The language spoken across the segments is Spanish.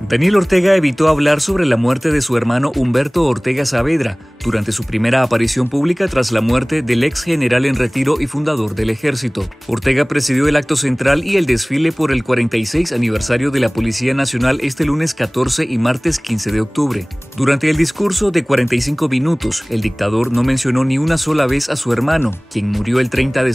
Daniel Ortega evitó hablar sobre la muerte de su hermano Humberto Ortega Saavedra durante su primera aparición pública tras la muerte del ex general en retiro y fundador del ejército. Ortega presidió el acto central y el desfile por el 46 aniversario de la Policía Nacional este lunes 14 y martes 15 de octubre. Durante el discurso de 45 minutos, el dictador no mencionó ni una sola vez a su hermano, quien murió el 30 de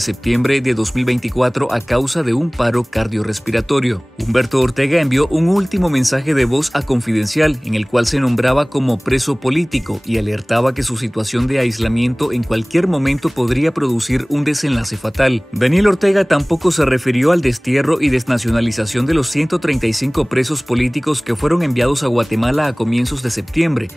septiembre de 2024 a causa de un paro cardiorrespiratorio. Humberto Ortega envió un último mensaje de voz a Confidencial en el cual se nombraba como preso político y alertaba que su situación de aislamiento en cualquier momento podría producir un desenlace fatal. Daniel Ortega tampoco se refirió al destierro y desnacionalización de los 135 presos políticos que fueron enviados a Guatemala a comienzos de septiembre,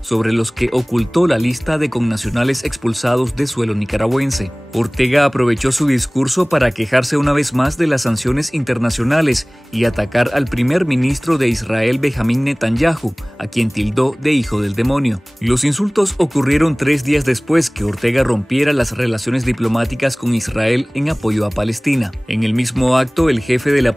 sobre los que ocultó la lista de connacionales expulsados de suelo nicaragüense. Ortega aprovechó su discurso para quejarse una vez más de las sanciones internacionales y atacar al primer ministro de Israel Benjamin Netanyahu, a quien tildó de hijo del demonio. Los insultos ocurrieron tres días después que Ortega rompiera las relaciones diplomáticas con Israel en apoyo a Palestina. En el mismo acto, el jefe de la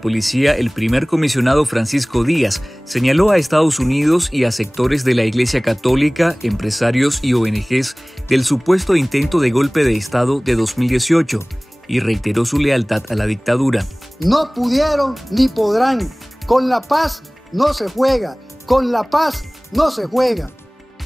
policía, el primer comisionado Francisco Díaz, señaló a Estados Unidos y a sectores de la Iglesia Católica, empresarios y ONGs del supuesto intento de golpe de Estado de 2018 y reiteró su lealtad a la dictadura. No pudieron ni podrán. Con la paz no se juega. Con la paz no se juega.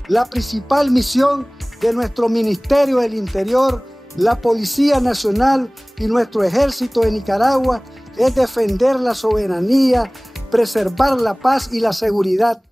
La principal misión de nuestro Ministerio del Interior, la Policía Nacional y nuestro Ejército de Nicaragua es defender la soberanía, preservar la paz y la seguridad